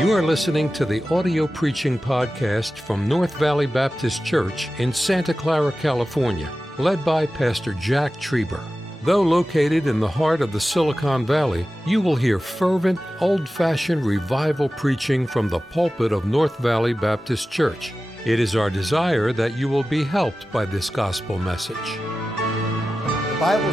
You are listening to the audio preaching podcast from North Valley Baptist Church in Santa Clara, California, led by Pastor Jack Trieber. Though located in the heart of the Silicon Valley, you will hear fervent, old fashioned revival preaching from the pulpit of North Valley Baptist Church. It is our desire that you will be helped by this gospel message. The Bible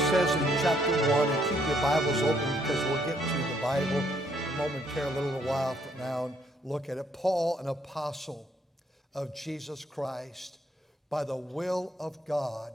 says in chapter 1, and keep your Bibles open because we'll get to the Bible momentarily a little while from now and look at it. Paul, an apostle of Jesus Christ, by the will of God,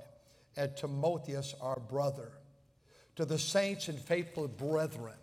and Timotheus, our brother, to the saints and faithful brethren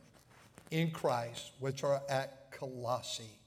in Christ, which are at Colossae.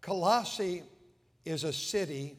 Colossae is a city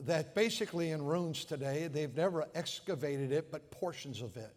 that basically in ruins today. They've never excavated it, but portions of it.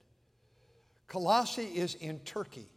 Colossae is in Turkey.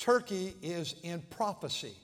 Turkey is in prophecy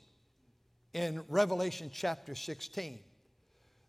in Revelation chapter 16.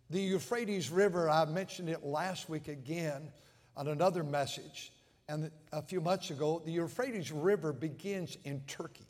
The Euphrates River, I mentioned it last week again on another message, and a few months ago, the Euphrates River begins in Turkey.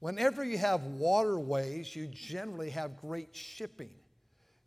Whenever you have waterways, you generally have great shipping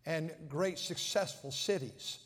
and great successful cities.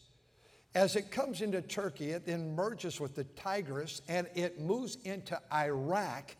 As it comes into Turkey, it then merges with the Tigris and it moves into Iraq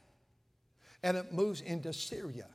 and it moves into Syria.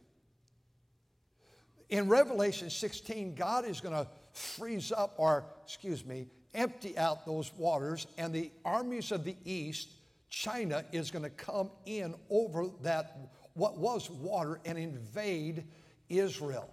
In Revelation 16, God is going to freeze up or, excuse me, empty out those waters, and the armies of the east, China, is going to come in over that what was water and invade Israel.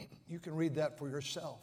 You can read that for yourself.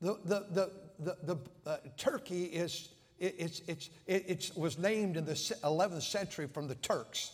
The, the, the, the, the uh, Turkey is, it, it's, it's, it, it's, was named in the 11th century from the Turks.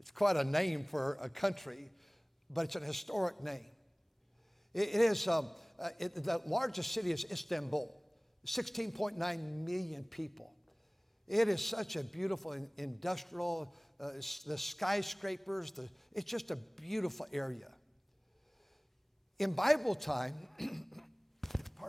It's quite a name for a country, but it's an historic name. it, it is, um, uh, the largest city is Istanbul, 16.9 million people. It is such a beautiful industrial, uh, the skyscrapers, the, it's just a beautiful area. In Bible time,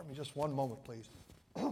me just one moment, please.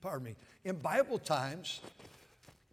pardon me. In Bible times,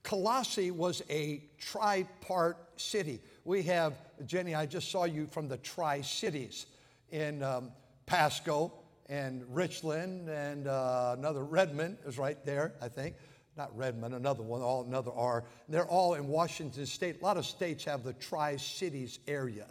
Colossae was a tripart city. We have, Jenny, I just saw you from the Tri Cities in um, Pasco and Richland and uh, another Redmond is right there, I think not Redmond, another one, all another R. They're all in Washington State. A lot of states have the Tri Cities area.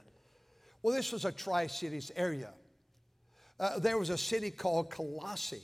Well, this was a Tri Cities area. Uh, there was a city called Colossae.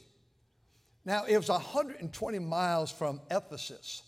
Now, it was 120 miles from Ephesus.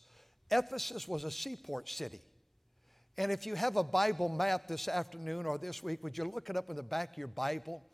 Ephesus was a seaport city. And if you have a Bible map this afternoon or this week, would you look it up in the back of your Bible?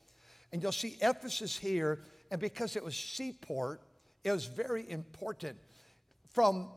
And you'll see Ephesus here. And because it was seaport, it was very important from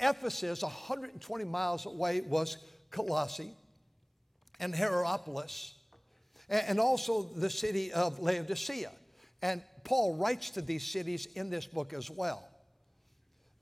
Ephesus, 120 miles away, was Colossae and Hierapolis, and also the city of Laodicea. And Paul writes to these cities in this book as well.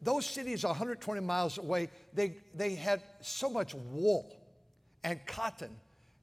Those cities 120 miles away, they, they had so much wool and cotton,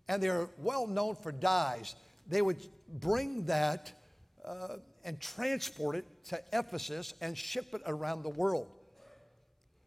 and they're well known for dyes. They would bring that uh, and transport it to Ephesus and ship it around the world.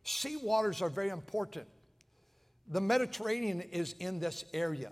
Sea waters are very important. The Mediterranean is in this area.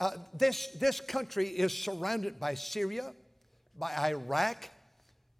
Uh, this, this country is surrounded by Syria, by Iraq,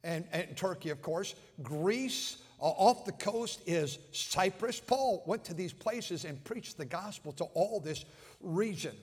and, and Turkey, of course. Greece, uh, off the coast is Cyprus. Paul went to these places and preached the gospel to all this region.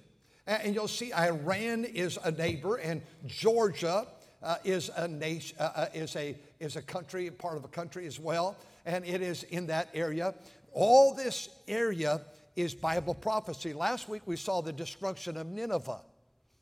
And, and you'll see Iran is a neighbor, and Georgia uh, is, a nation, uh, uh, is, a, is a country, part of a country as well and it is in that area. All this area is Bible prophecy. Last week we saw the destruction of Nineveh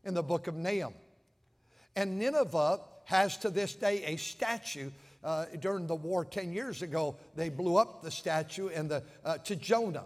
in the book of Nahum. And Nineveh has to this day a statue. Uh, during the war 10 years ago, they blew up the statue and the, uh, to Jonah.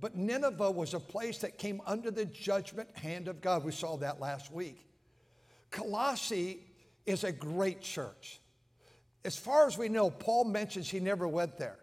But Nineveh was a place that came under the judgment hand of God. We saw that last week. Colossae is a great church. As far as we know, Paul mentions he never went there.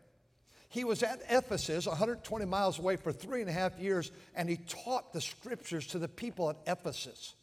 He was at Ephesus, 120 miles away, for three and a half years, and he taught the scriptures to the people at Ephesus.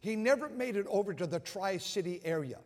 He never made it over to the Tri City area.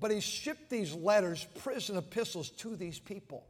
But he shipped these letters, prison epistles, to these people.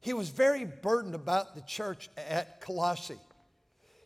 he was very burdened about the church at Colossae.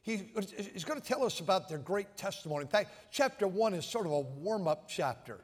He, he's going to tell us about their great testimony. In fact, chapter one is sort of a warm up chapter.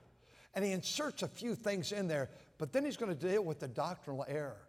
And he inserts a few things in there, but then he's going to deal with the doctrinal error.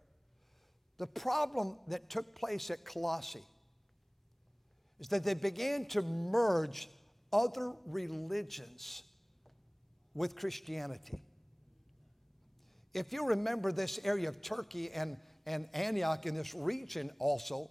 The problem that took place at Colossae is that they began to merge other religions with Christianity. If you remember this area of Turkey and and Antioch in this region also,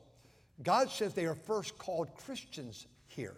God says they are first called Christians here.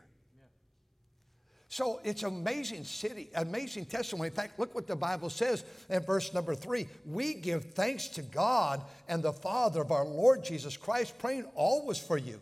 So it's an amazing city, amazing testimony. In fact, look what the Bible says in verse number three. We give thanks to God and the Father of our Lord Jesus Christ, praying always for you.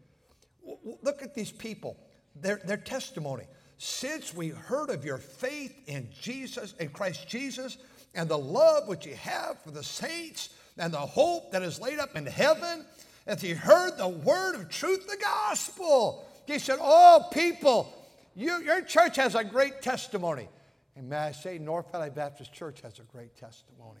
Look at these people, their, their testimony. Since we heard of your faith in Jesus, in Christ Jesus, and the love which you have for the saints, and the hope that is laid up in heaven as he heard the word of truth, the gospel. He said, Oh, people, you, your church has a great testimony. And may I say, North Valley Baptist Church has a great testimony.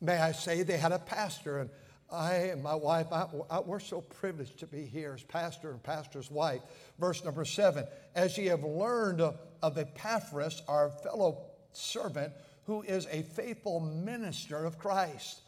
May I say, they had a pastor, and I and my wife, I, I, we're so privileged to be here as pastor and pastor's wife. Verse number seven As ye have learned of, Epaphras, our fellow servant, who is a faithful minister of Christ.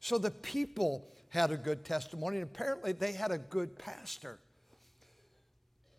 So the people had a good testimony, and apparently they had a good pastor.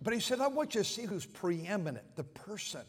But he said, I want you to see who's preeminent, the person.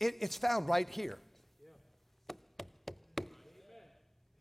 It, it's found right here.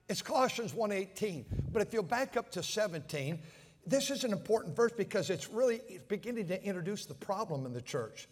It's Colossians 1:18. But if you'll back up to 17, this is an important verse because it's really beginning to introduce the problem in the church.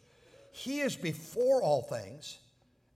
He is before all things,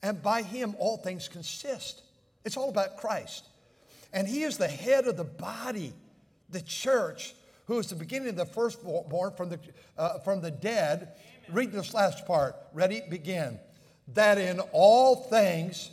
and by him all things consist. It's all about Christ. And he is the head of the body, the church, who is the beginning of the firstborn from the, uh, from the dead. Amen. Read this last part. Ready? Begin. That in all things,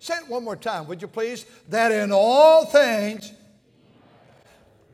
say it one more time, would you please? That in all things,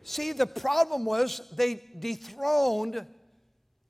see, the problem was they dethroned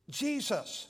Jesus.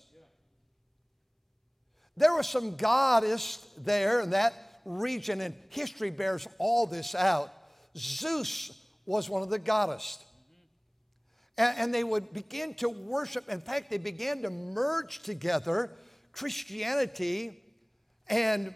There were some goddess there in that region, and history bears all this out. Zeus was one of the goddess. And, and they would begin to worship. In fact, they began to merge together Christianity and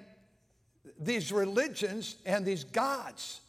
these religions and these gods.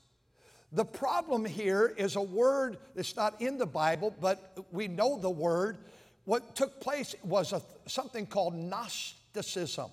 The problem here is a word that's not in the Bible, but we know the word. What took place was a, something called Gnosticism.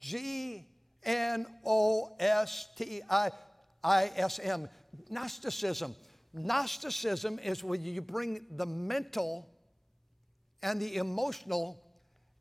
G N O S T I I S M. Gnosticism. Gnosticism is when you bring the mental and the emotional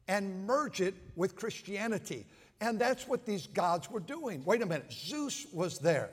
and merge it with Christianity. And that's what these gods were doing. Wait a minute, Zeus was there.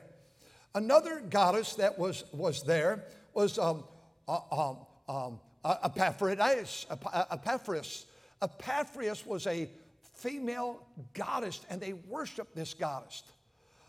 Another goddess that was, was there was um, uh, um, um, Epaphrodite, Epaphras. Epaphras was a female goddess, and they worshiped this goddess.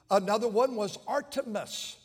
Another one was Artemis.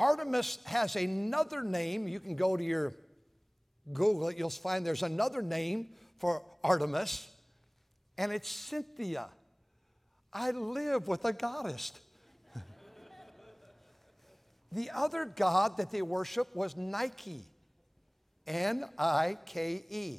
Artemis has another name. You can go to your Google it, you'll find there's another name for Artemis, and it's Cynthia. I live with a goddess. the other god that they worship was Nike, N I K E.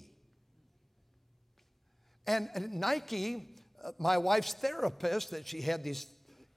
And, and Nike, uh, my wife's therapist, that she had these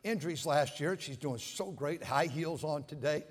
injuries last year, she's doing so great, high heels on today,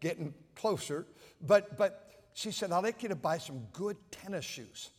getting closer. But, but she said, I'd like you to buy some good tennis shoes.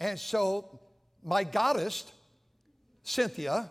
And so my goddess, Cynthia,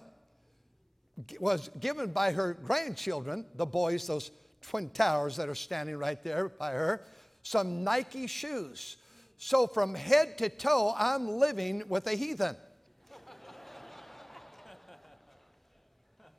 was given by her grandchildren, the boys, those twin towers that are standing right there by her, some Nike shoes. So from head to toe, I'm living with a heathen.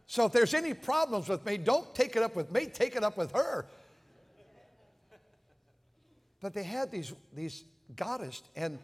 So if there's any problems with me, don't take it up with me, take it up with her. But they had these, these goddess, and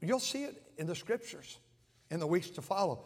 you'll see it in the scriptures in the weeks to follow.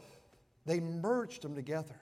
They merged them together.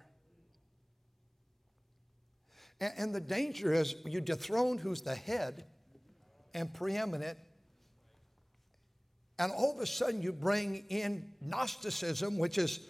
And, and the danger is you dethrone who's the head, and preeminent. And all of a sudden, you bring in Gnosticism, which is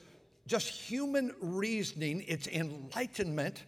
just human reasoning, it's enlightenment.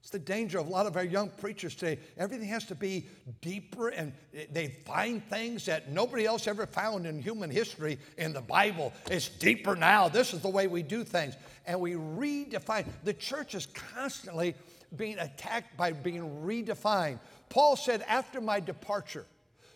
It's the danger of a lot of our young preachers today. Everything has to be deeper, and they find things that nobody else ever found in human history in the Bible. It's deeper now. This is the way we do things. And we redefine. The church is constantly being attacked by being redefined. Paul said, After my departure,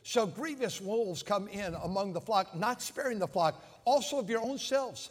so grievous wolves come in among the flock, not sparing the flock, also of your own selves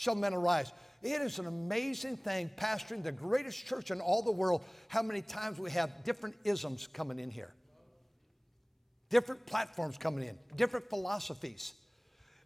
shall men arise. It is an amazing thing, pastoring the greatest church in all the world, how many times we have different isms coming in here, different platforms coming in, different philosophies.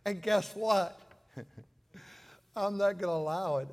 And guess what? I'm not going to allow it.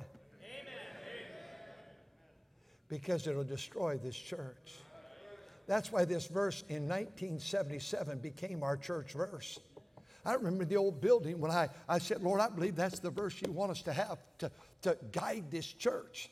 Because it'll destroy this church. That's why this verse in 1977 became our church verse. I remember the old building when I, I said, Lord, I believe that's the verse you want us to have to, to guide this church.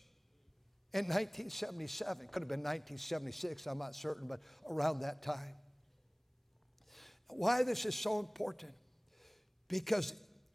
In 1977, could have been 1976, I'm not certain, but around that time. Why this is so important? Because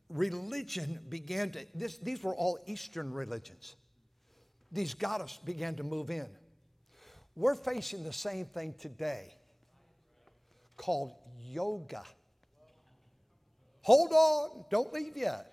religion began to, this, these were all Eastern religions. These goddess began to move in. We're facing the same thing today called yoga. Hold on, don't leave yet.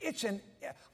It's an,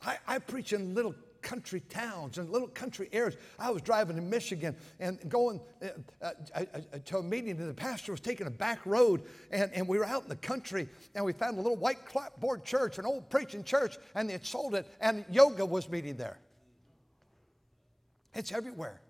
I, I preach in little country towns and little country areas. I was driving to Michigan and going uh, uh, uh, to a meeting, and the pastor was taking a back road, and, and we were out in the country, and we found a little white clapboard church, an old preaching church, and they had sold it, and yoga was meeting there. It's everywhere.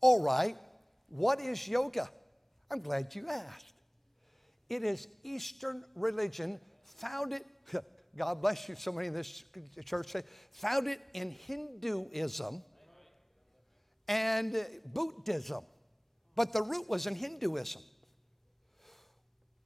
All right, what is yoga? I'm glad you asked. It is Eastern religion founded God bless you, so many in this church say, founded in Hinduism and Buddhism. But the root was in Hinduism.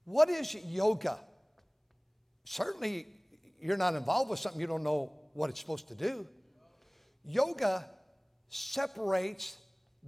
What is yoga? Certainly, you're not involved with something you don't know what it's supposed to do. Yoga separates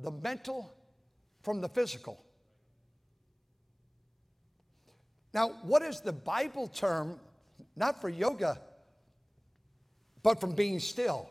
the mental from the physical. Now, what is the Bible term not for yoga, but from being still.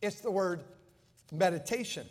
It's the word meditation.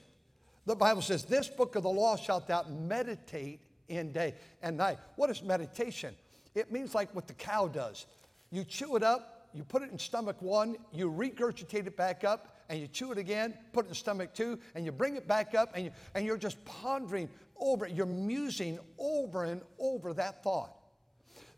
The Bible says, This book of the law shalt thou meditate in day and night. What is meditation? It means like what the cow does. You chew it up, you put it in stomach one, you regurgitate it back up, and you chew it again, put it in stomach two, and you bring it back up, and, you, and you're just pondering over it. You're musing over and over that thought.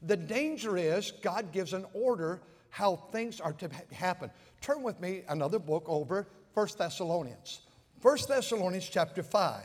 The danger is God gives an order how things are to happen. Turn with me another book over, 1 Thessalonians. 1 Thessalonians chapter 5.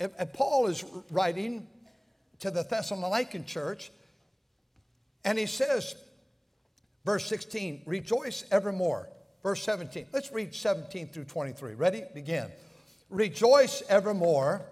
And Paul is writing to the Thessalonican church, and he says, verse 16, rejoice evermore. Verse 17, let's read 17 through 23. Ready? Begin. Rejoice evermore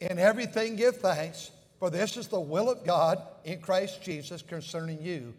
in everything, give thanks, for this is the will of God in Christ Jesus concerning you.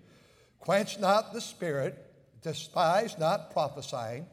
Quench not the spirit, despise not prophesying,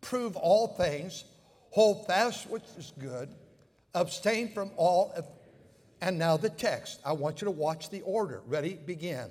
prove all things, hold fast which is good, abstain from all. And now the text. I want you to watch the order. Ready? Begin.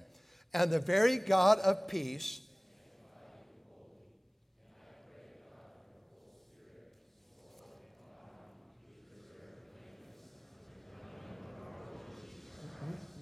And the very God of peace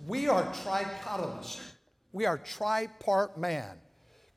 We are trichotomous. We are tripart man.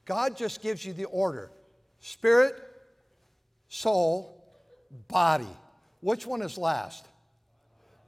God just gives you the order spirit, soul, body. Which one is last?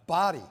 Body.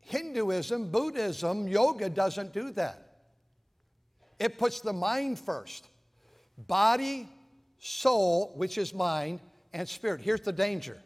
Hinduism, Buddhism, yoga doesn't do that. It puts the mind first. Body, soul, which is mind, and spirit. Here's the danger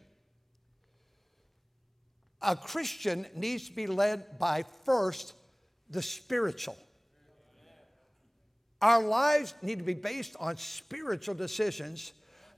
a Christian needs to be led by first the spiritual. Our lives need to be based on spiritual decisions,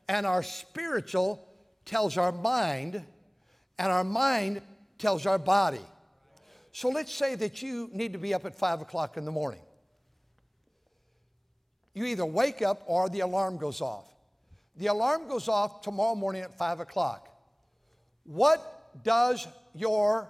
and our spiritual tells our mind, and our mind tells our body. So let's say that you need to be up at five o'clock in the morning. You either wake up or the alarm goes off. The alarm goes off tomorrow morning at five o'clock. What does your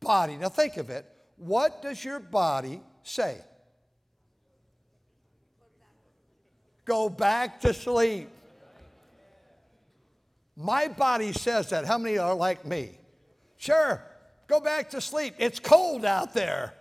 body, now think of it, what does your body say? Go back to sleep. My body says that. How many are like me? Sure, go back to sleep. It's cold out there.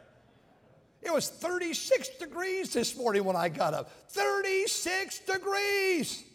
It was 36 degrees this morning when I got up. 36 degrees.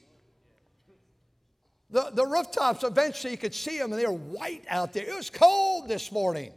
The, the rooftops, eventually you could see them and they were white out there. It was cold this morning.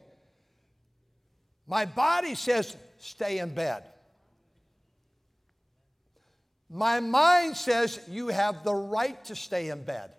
My body says, stay in bed. My mind says, you have the right to stay in bed.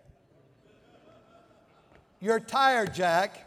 You're tired, Jack.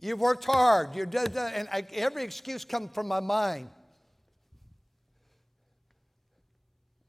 You've worked hard. You're dead, and I, every excuse comes from my mind.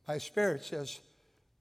My spirit says,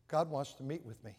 God wants to meet with me.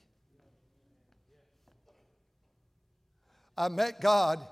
I met God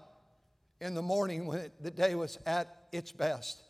in the morning when the day was at its best.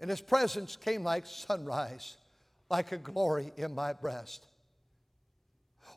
And his presence came like sunrise, like a glory in my breast.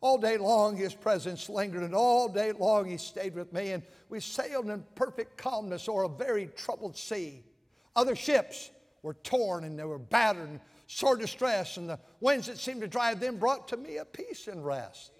All day long, his presence lingered, and all day long, he stayed with me. And we sailed in perfect calmness o'er a very troubled sea. Other ships were torn and they were battered and sore distressed, and the winds that seemed to drive them brought to me a peace and rest.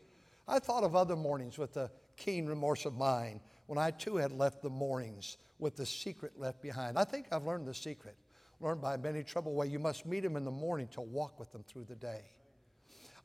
I thought of other mornings with a keen remorse of mine when I too had left the mornings with the secret left behind. I think I've learned the secret, learned by many trouble way. You must meet him in the morning to walk with them through the day.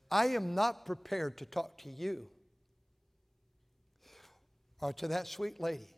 I am not prepared to talk to you or to that sweet lady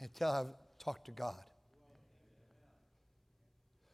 until I've talked to God.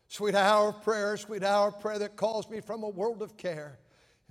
Sweet hour of prayer, sweet hour of prayer that calls me from a world of care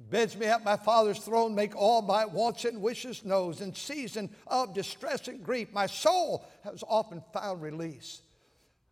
bids me at my Father's throne make all my wants and wishes known. In season of distress and grief, my soul has often found release.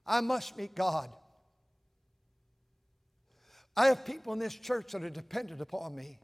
I must meet God I have people in this church that are dependent upon me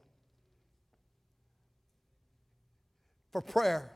for prayer.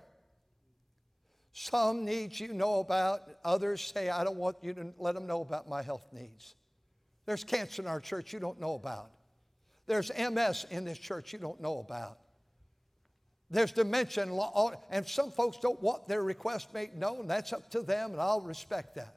Some needs you know about, others say, I don't want you to let them know about my health needs. There's cancer in our church you don't know about. There's MS in this church you don't know about. There's dementia, and some folks don't want their request made known. That's up to them, and I'll respect that.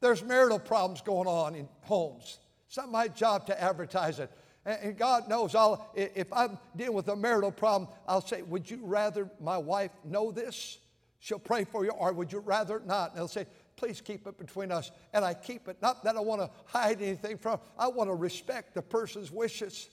There's marital problems going on in homes. It's not my job to advertise it. And God knows, I'll, if I'm dealing with a marital problem, I'll say, Would you rather my wife know this? She'll pray for you, or would you rather not? And they'll say, Please keep it between us. And I keep it, not that I want to hide anything from, I want to respect the person's wishes.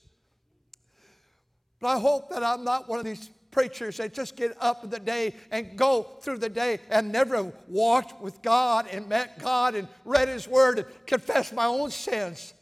But I hope that I'm not one of these preachers that just get up in the day and go through the day and never walked with God and met God and read His Word and confessed my own sins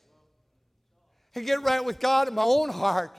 and get right with God in my own heart.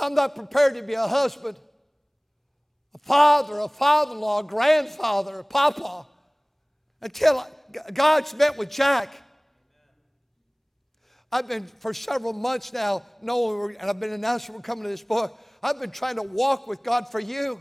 I'm not prepared to be a husband, a father, a father in law, a grandfather, a papa until God's met with Jack. I've been for several months now, knowing, and I've been announcing we're coming to this book. I've been trying to walk with God for you.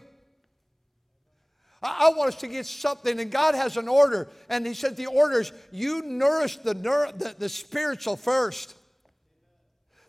I, want us to get something, and God has an order. And He said, The order is you nourish the, the, the spiritual first.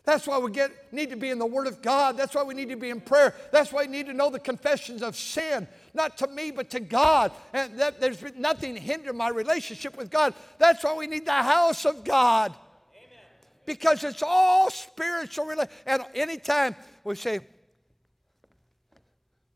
That's why we get, need to be in the Word of God. That's why we need to be in prayer. That's why we need to know the confessions of sin, not to me, but to God. And that, there's nothing hinder my relationship with God. That's why we need the house of God. Amen. Because it's all spiritual. And anytime we say,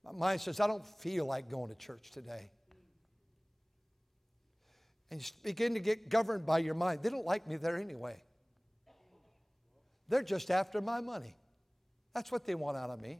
my mind says, I don't feel like going to church today. And you begin to get governed by your mind. They don't like me there anyway. They're just after my money. That's what they want out of me.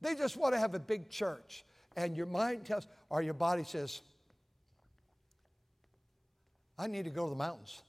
They just want to have a big church. And your mind tells, or your body says, I need to go to the mountains.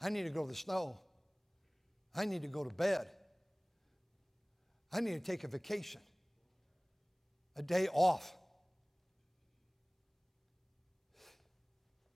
I need to go to the snow. I need to go to bed. I need to take a vacation a day off.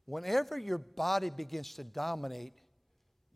Whenever your body begins to dominate,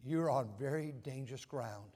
you're on very dangerous ground.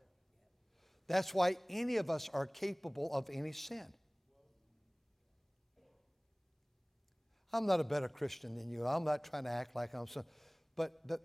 That's why any of us are capable of any sin. I'm not a better Christian than you. I'm not trying to act like I'm some. But the,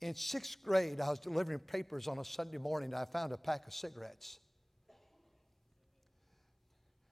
in sixth grade, I was delivering papers on a Sunday morning, and I found a pack of cigarettes.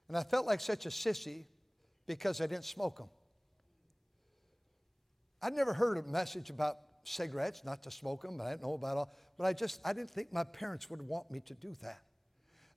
And I felt like such a sissy because I didn't smoke them. I'd never heard a message about cigarettes, not to smoke them, but I didn't know about all. But I just, I didn't think my parents would want me to do that.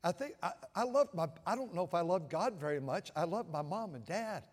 I think, I, I love my, I don't know if I love God very much. I love my mom and dad.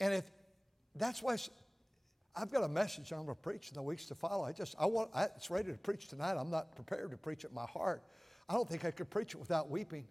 And if, that's why I've got a message I'm going to preach in the weeks to follow. I just, I want, I, it's ready to preach tonight. I'm not prepared to preach it in my heart. I don't think I could preach it without weeping.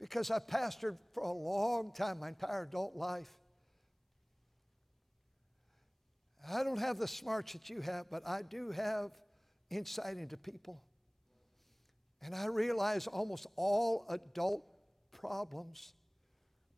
Because I pastored for a long time, my entire adult life. I don't have the smarts that you have, but I do have insight into people. And I realize almost all adult problems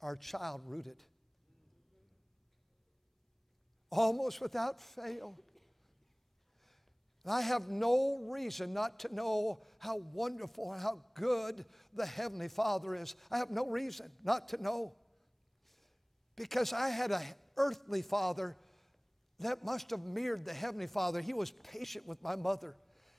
are child rooted. Almost without fail. And I have no reason not to know how wonderful and how good the Heavenly Father is. I have no reason not to know. Because I had an earthly father that must have mirrored the Heavenly Father. He was patient with my mother.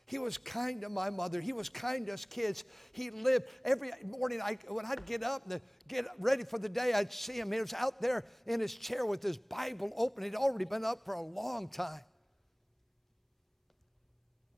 He was kind to my mother. He was kind to us kids. He lived every morning. I, when I'd get up and get ready for the day, I'd see him. He was out there in his chair with his Bible open. He'd already been up for a long time.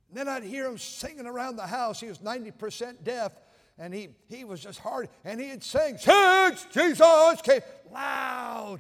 And then I'd hear him singing around the house. He was 90% deaf, and he, he was just hard. And he'd sing, Since Jesus came, loud,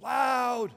loud,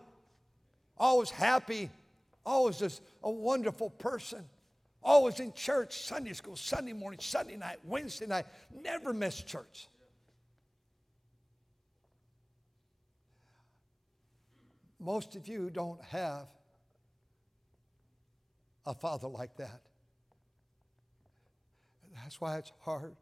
always happy, always just a wonderful person. Always in church, Sunday school, Sunday morning, Sunday night, Wednesday night, never missed church. Most of you don't have a father like that. And that's why it's hard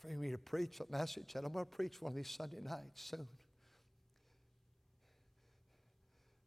for me to preach a message, and I'm going to preach one of these Sunday nights soon.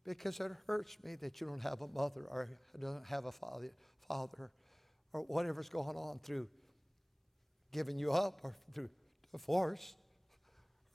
Because it hurts me that you don't have a mother or don't have a father father or whatever's going on through giving you up or through divorce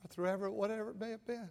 or through ever, whatever it may have been.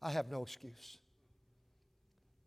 I have no excuse.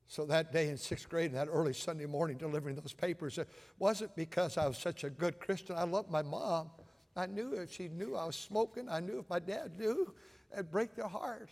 So that day in sixth grade, that early Sunday morning, delivering those papers, it wasn't because I was such a good Christian. I loved my mom. I knew if she knew I was smoking, I knew if my dad knew, it'd break their heart.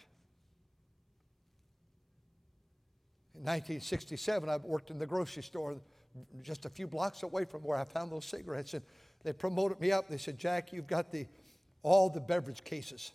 In 1967, I worked in the grocery store just a few blocks away from where I found those cigarettes. And they promoted me up. They said, Jack, you've got the, all the beverage cases.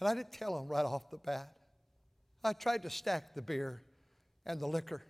And I didn't tell them right off the bat. I tried to stack the beer and the liquor.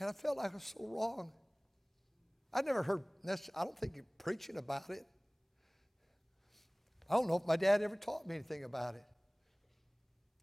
And I felt like I was so wrong. I never heard, I don't think you're preaching about it. I don't know if my dad ever taught me anything about it.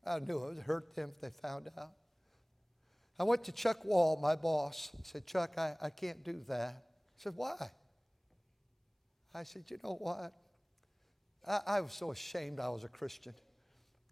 I knew it would hurt them if they found out. I went to Chuck Wall, my boss. I said, Chuck, I, I can't do that. He said, Why? I said, You know what? I, I was so ashamed I was a Christian.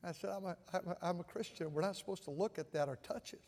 I said, I'm a, I'm, a, I'm a Christian. We're not supposed to look at that or touch it.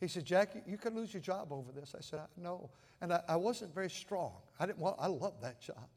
He said, Jack, you, you could lose your job over this. I said, I know. And I, I wasn't very strong. I didn't want, I loved that job.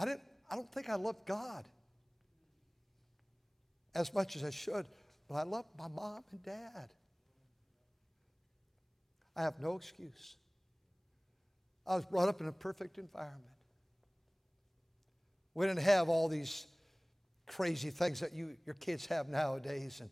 I, didn't, I don't think I loved God as much as I should, but I loved my mom and dad. I have no excuse. I was brought up in a perfect environment. We didn't have all these crazy things that you, your kids have nowadays and,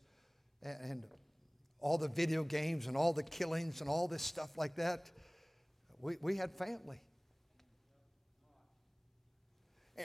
and, and all the video games and all the killings and all this stuff like that. We, we had family.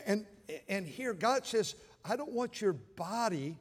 And, and here God says, I don't want your body,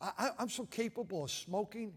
I, I'm so capable of smoking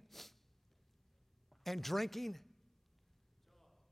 and drinking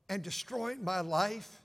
and destroying my life.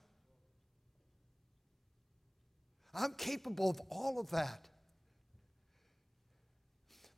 I'm capable of all of that.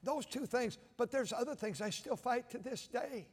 Those two things, but there's other things I still fight to this day.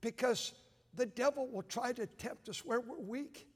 Because the devil will try to tempt us where we're weak.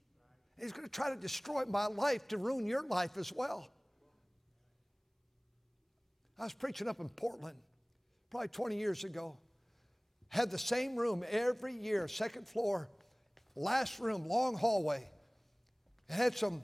He's going to try to destroy my life to ruin your life as well. I was preaching up in Portland probably 20 years ago. Had the same room every year, second floor, last room, long hallway. It had some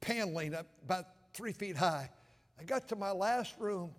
paneling up about three feet high. I got to my last room,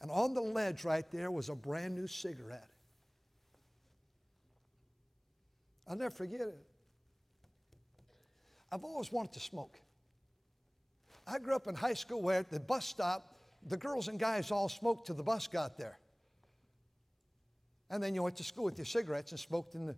and on the ledge right there was a brand new cigarette. I'll never forget it. I've always wanted to smoke. I grew up in high school where at the bus stop, the girls and guys all smoked till the bus got there. And then you went to school with your cigarettes and smoked in the,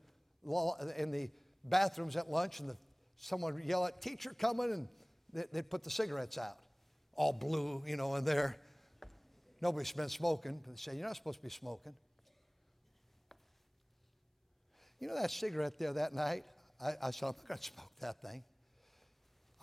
in the bathrooms at lunch, and the, someone would yell at teacher coming, and they, they'd put the cigarettes out, all blue, you know, in there. Nobody's been smoking, but they say, You're not supposed to be smoking. You know that cigarette there that night? I, I said, I'm not going to smoke that thing.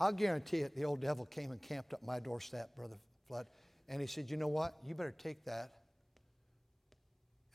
I'll guarantee it, the old devil came and camped up my doorstep, Brother Flood. And he said, You know what? You better take that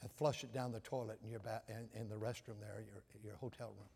and flush it down the toilet in, your ba- in, in the restroom there, your, your hotel room.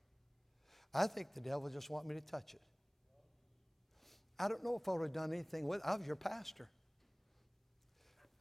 I think the devil just want me to touch it. I don't know if I would have done anything with it. I was your pastor.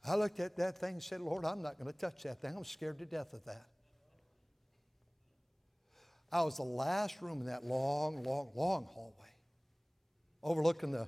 I looked at that thing and said, Lord, I'm not going to touch that thing. I'm scared to death of that. I was the last room in that long, long, long hallway, overlooking the,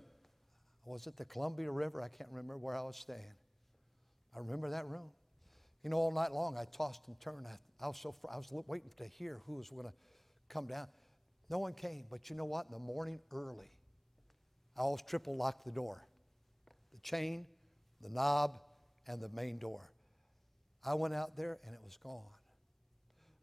was it the Columbia River? I can't remember where I was staying. I remember that room. You know, all night long I tossed and turned. I, I was so I was waiting to hear who was going to come down. No one came, but you know what? In the morning early, I always triple locked the door, the chain, the knob, and the main door. I went out there and it was gone.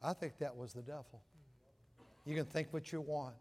I think that was the devil. You can think what you want.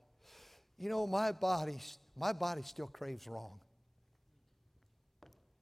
You know, my body, my body still craves wrong.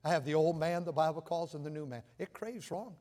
I have the old man, the Bible calls, and the new man. It craves wrong.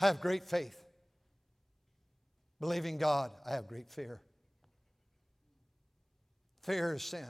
I have great faith. Believing God, I have great fear. Fear is sin.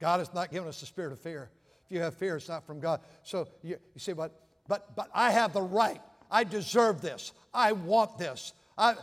God has not given us the spirit of fear. If you have fear, it's not from God. So you, you say, but, but, but I have the right. I deserve this. I want this. I,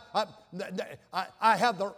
I, I, have the,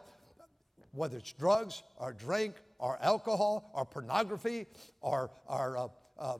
whether it's drugs or drink or alcohol or pornography or, or uh, uh,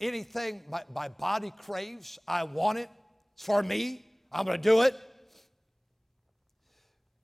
anything my, my body craves, I want it. It's for me. I'm going to do it.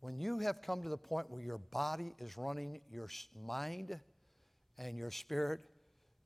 When you have come to the point where your body is running your mind and your spirit,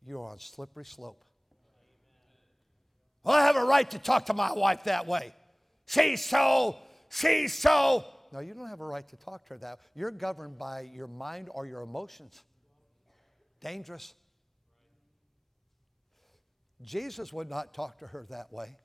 you're on slippery slope. Well, I have a right to talk to my wife that way. She's so, she's so. No, you don't have a right to talk to her that. You're governed by your mind or your emotions. Dangerous. Jesus would not talk to her that way.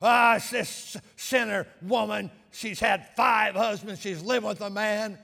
Ah, this sinner woman, she's had five husbands, she's lived with a man.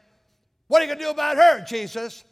What are you going to do about her, Jesus?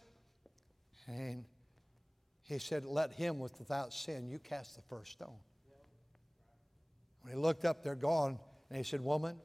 And he said, Let him with without sin, you cast the first stone. When he looked up, they're gone. And he said, Woman,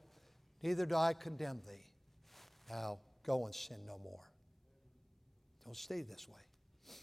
neither do I condemn thee. Now go and sin no more. Don't stay this way.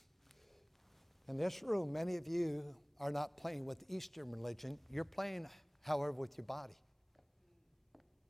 In this room, many of you are not playing with Eastern religion. You're playing however, with your body.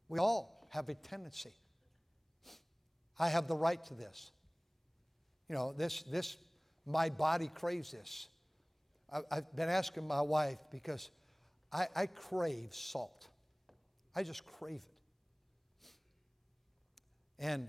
We all have a tendency. I have the right to this. You know, this, this, my body craves this. I, have been asking my wife because I, I crave salt. I just crave it. And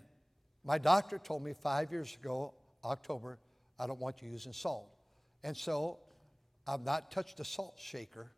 my doctor told me five years ago, October, I don't want you using salt. And so I've not touched a salt shaker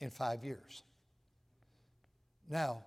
in five years. Now,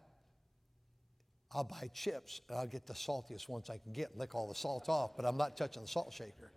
I'll buy chips and I'll get the saltiest ones I can get, lick all the salt off, but I'm not touching the salt shaker.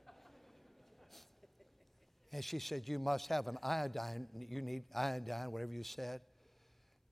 And she said, You must have an iodine. You need iodine, whatever you said.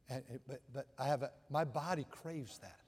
And, but, but I have a, my body craves that.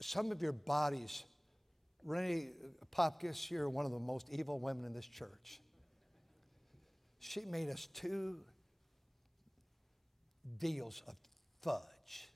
Some of your bodies, Renee Popkis, you're one of the most evil women in this church. She made us two deals of fudge,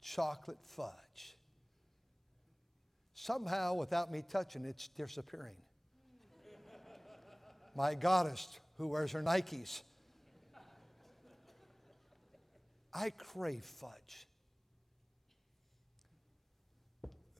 chocolate fudge. Somehow, without me touching it, it's disappearing. My goddess, who wears her Nikes, I crave fudge.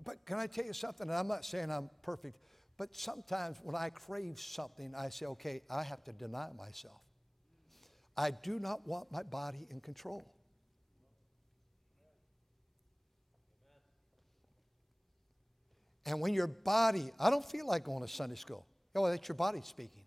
But can I tell you something? And I'm not saying I'm perfect. But sometimes when I crave something, I say, okay, I have to deny myself. I do not want my body in control. And when your body, I don't feel like going to Sunday school. Oh, that's your body speaking.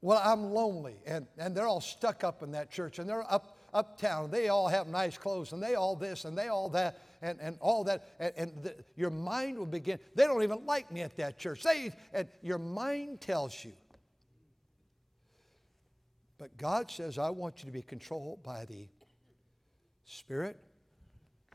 well, I'm lonely. And, and they're all stuck up in that church and they're up uptown. They all have nice clothes and they all this and they all that and, and all that. And, and the, your mind will begin. They don't even like me at that church. They, and your mind tells you. But God says, I want you to be controlled by the Spirit,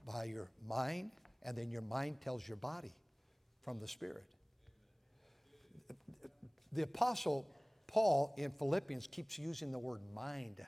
by your mind, and then your mind tells your body from the Spirit. The Apostle Paul in Philippians keeps using the word mind.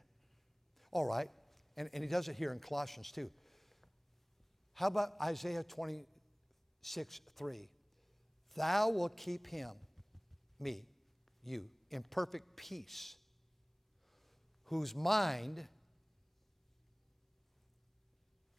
All right, and, and he does it here in Colossians too. How about Isaiah 26, 3? Thou will keep him, me, you, in perfect peace, whose mind,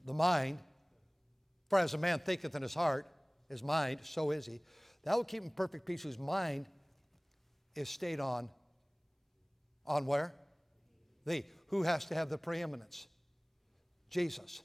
the mind, for as a man thinketh in his heart, his mind, so is he. Thou will keep in perfect peace whose mind is stayed on, on where? Thee. Who has to have the preeminence? Jesus.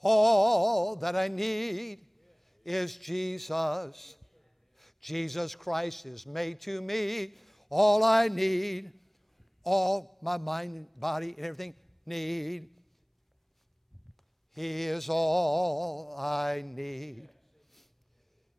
All that I need is Jesus. Jesus Christ is made to me all I need. All my mind body and everything need. He is all I need.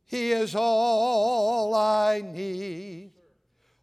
He is all I need.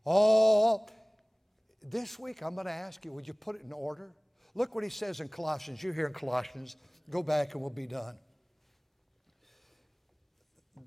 All. This week, I'm going to ask you, would you put it in order? Look what he says in Colossians. You hear in Colossians. Go back and we'll be done.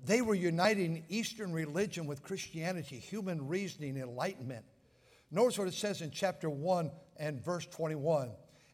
They were uniting Eastern religion with Christianity, human reasoning, enlightenment. Notice what it says in chapter 1 and verse 21.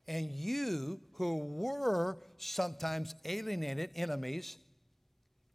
And you who were sometimes alienated enemies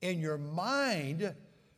in your mind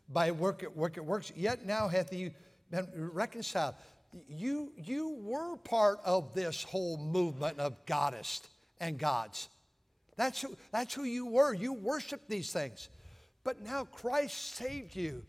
by work at work works, yet now hath he been reconciled. You, you were part of this whole movement of goddess and gods. That's who, that's who you were. You worshiped these things. But now Christ saved you.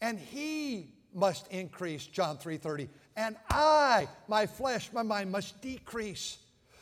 And he must increase, John 3:30. And I, my flesh, my mind must decrease.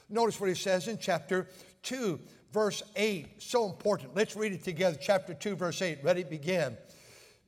Notice what he says in chapter 2, verse 8. So important. Let's read it together. Chapter 2, verse 8. Ready? Begin.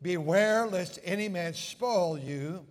Beware lest any man spoil you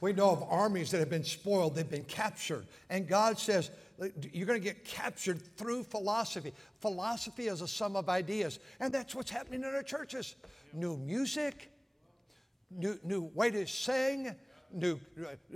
We know of armies that have been spoiled, they've been captured. And God says, you're going to get captured through philosophy. Philosophy is a sum of ideas. And that's what's happening in our churches. New music, new, new way to sing, new,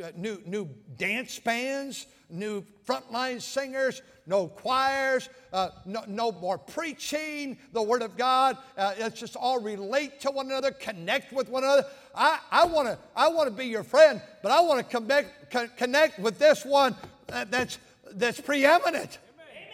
uh, new, new dance bands, new frontline singers, no choirs, uh, no, no more preaching, the Word of God. Uh, let's just all relate to one another, connect with one another. I, I want to I wanna be your friend, but I want to connect, connect with this one that's, that's preeminent. Amen.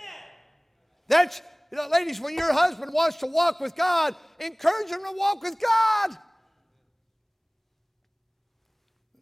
That's, you know, ladies, when your husband wants to walk with God, encourage him to walk with God.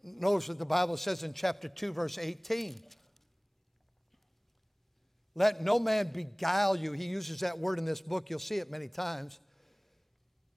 Notice what the Bible says in chapter 2, verse 18. Let no man beguile you. He uses that word in this book. You'll see it many times.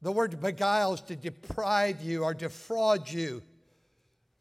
The word beguile is to deprive you or defraud you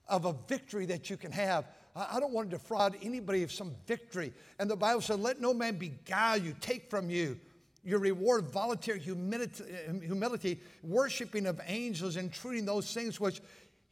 of a victory that you can have. I don't want to defraud anybody of some victory. And the Bible said, let no man beguile you, take from you your reward voluntary humility, humility, worshiping of angels, entreating those things which,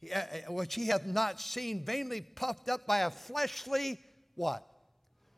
Uh, uh, which he hath not seen, vainly puffed up by a fleshly what?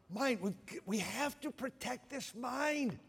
Mind. We, we have to protect this mind.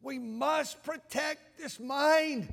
We must protect this mind.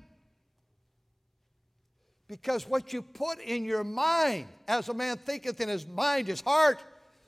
Because what you put in your mind, as a man thinketh in his mind, his heart,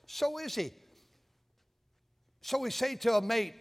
so is he. So we say to a mate,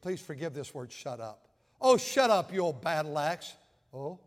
please forgive this word, shut up. Oh, shut up, you old battle axe. Oh,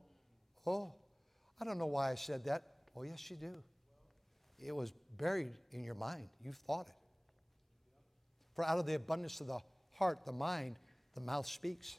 oh, I don't know why I said that. Oh, yes, you do. It was buried in your mind. You've thought it. For out of the abundance of the heart, the mind, the mouth speaks.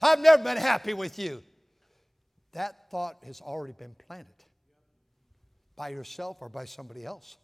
I've never been happy with you. That thought has already been planted by yourself or by somebody else.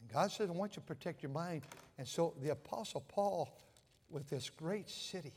And God says, I want you to protect your mind. And so the Apostle Paul, with this great city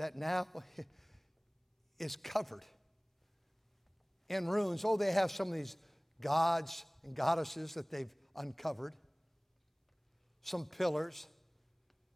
that now is covered in ruins. Oh, they have some of these gods and goddesses that they've uncovered, some pillars.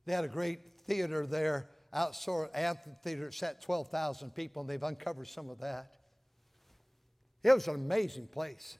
They had a great theater there, outdoor amphitheater, sat 12,000 people, and they've uncovered some of that. It was an amazing place.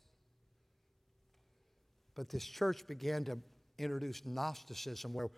But this church began to introduce Gnosticism where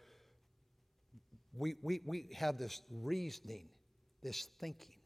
we, we, we have this reasoning, this thinking.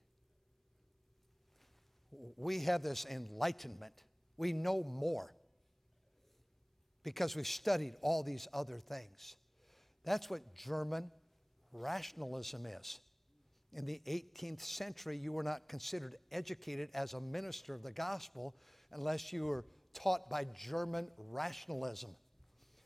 We have this enlightenment. We know more because we've studied all these other things. That's what German rationalism is. In the 18th century, you were not considered educated as a minister of the gospel unless you were taught by German rationalism.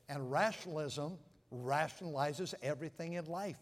And rationalism rationalizes everything in life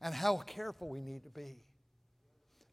and how careful we need to be.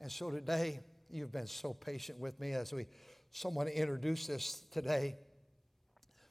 And so today, you've been so patient with me as we someone introduced this today.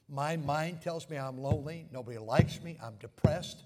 My mind tells me I'm lonely, nobody likes me, I'm depressed.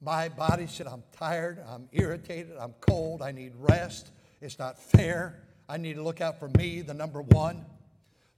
My body said I'm tired, I'm irritated, I'm cold, I need rest. It's not fair. I need to look out for me, the number one.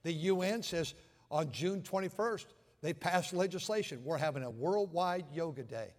The UN says on June 21st, they passed legislation. We're having a worldwide yoga day.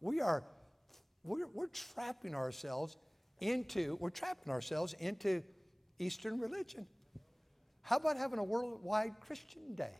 We are, we're, we're trapping ourselves into, we're trapping ourselves into Eastern religion. How about having a worldwide Christian day?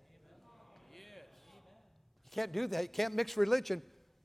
You can't do that. You can't mix religion.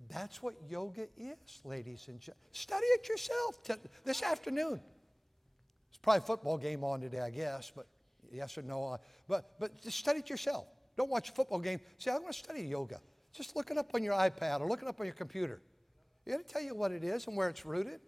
That's what yoga is, ladies and gentlemen. Study it yourself t- this afternoon. It's probably a football game on today, I guess, but yes or no. Uh, but, but just study it yourself. Don't watch a football game. Say, I'm going to study yoga. Just look it up on your iPad or look it up on your computer. To tell you what it is and where it's rooted.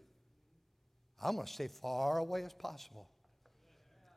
I'm going to stay far away as possible.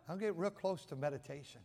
I'm getting real close to meditation.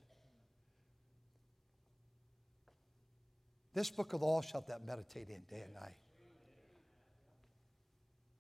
This book of law shalt thou meditate in day and night.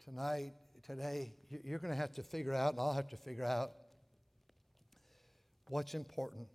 Tonight, today, you're going to have to figure out, and I'll have to figure out what's important.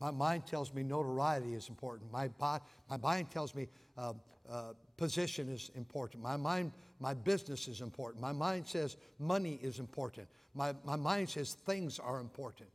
My mind tells me notoriety is important. My, my mind tells me uh, uh, position is important. My mind, my business is important. My mind says money is important. My, my mind says things are important.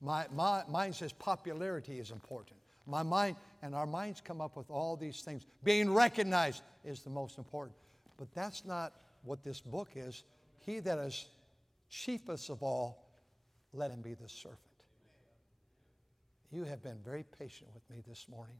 My, my mind says popularity is important. My mind and our minds come up with all these things. Being recognized is the most important. But that's not what this book is. He that is chiefest of all, let him be the servant. You have been very patient with me this morning.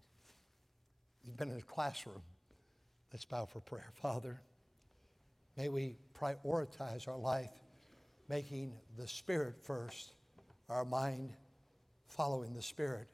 You've been in a classroom. Let's bow for prayer. Father, may we prioritize our life, making the Spirit first, our mind following the Spirit,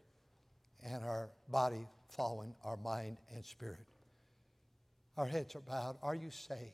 and our body following our mind and spirit. Our heads are bowed. Are you saved?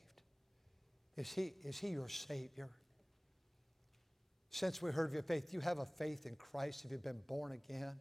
Is he, is he your Savior? Since we heard of your faith, do you have a faith in Christ? Have you been born again?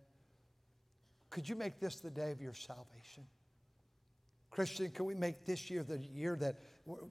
Could you make this the day of your salvation? Christian, can we make this year the year that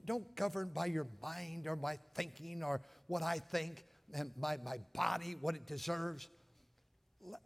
don't govern by your mind or my thinking or what I think and my, my body, what it deserves?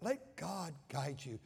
Let God guide you.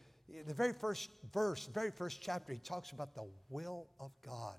The very first verse, very first chapter, he talks about the will of God.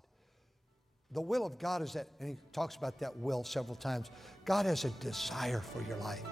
The will of God is that, and he talks about that will several times. God has a desire for your life.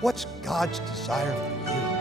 What's God's desire for you?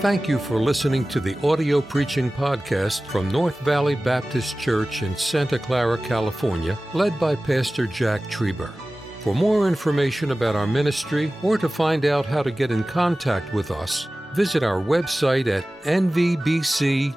Thank you for listening to the audio preaching podcast from North Valley Baptist Church in Santa Clara, California, led by Pastor Jack Trieber. For more information about our ministry or to find out how to get in contact with us, visit our website at nvbc.org.